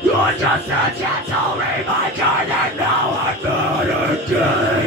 You're just a gentle reminder that now I'm better days.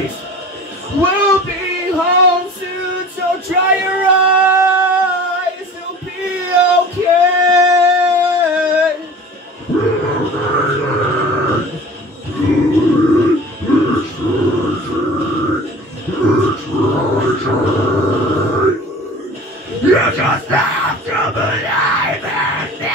Have to believe in me.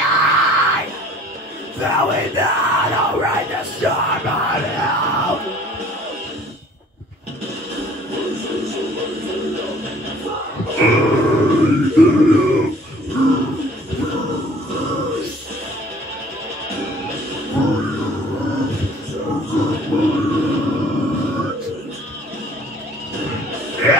That I'll ride the storm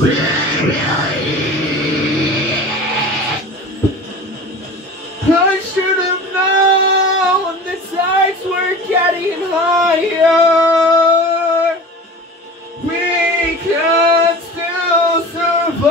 I should have known the tides were getting higher. We can still survive.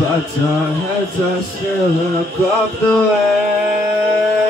But our heads are still above the waves.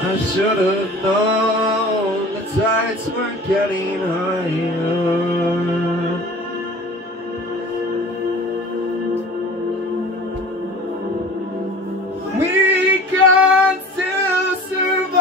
I should have known the tides were getting higher. We can still survive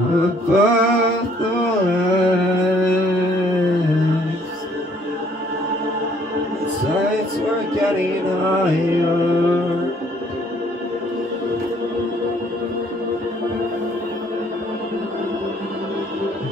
above the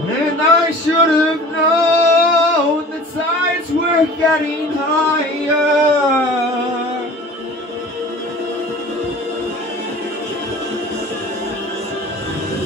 And I should have known the tides were getting higher.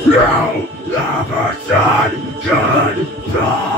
You never said goodbye.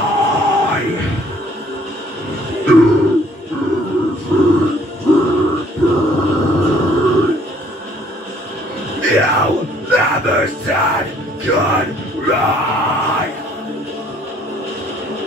Never said goodbye.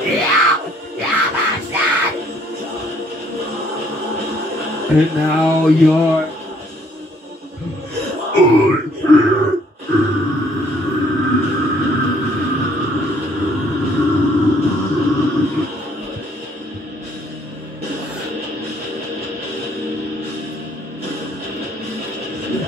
You said. And now you're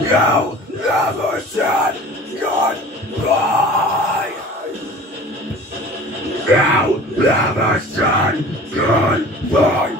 You never said goodbye. You never said goodbye.